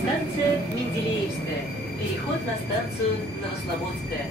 Станция Менделеевская. Переход на станцию Новослободская.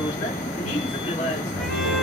Осторожно, двери закрываются.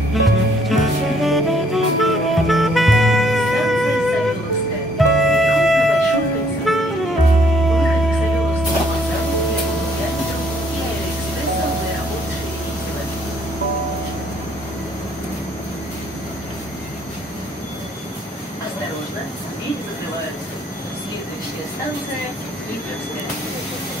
дверь закрывается. Следующая станция Липецкая.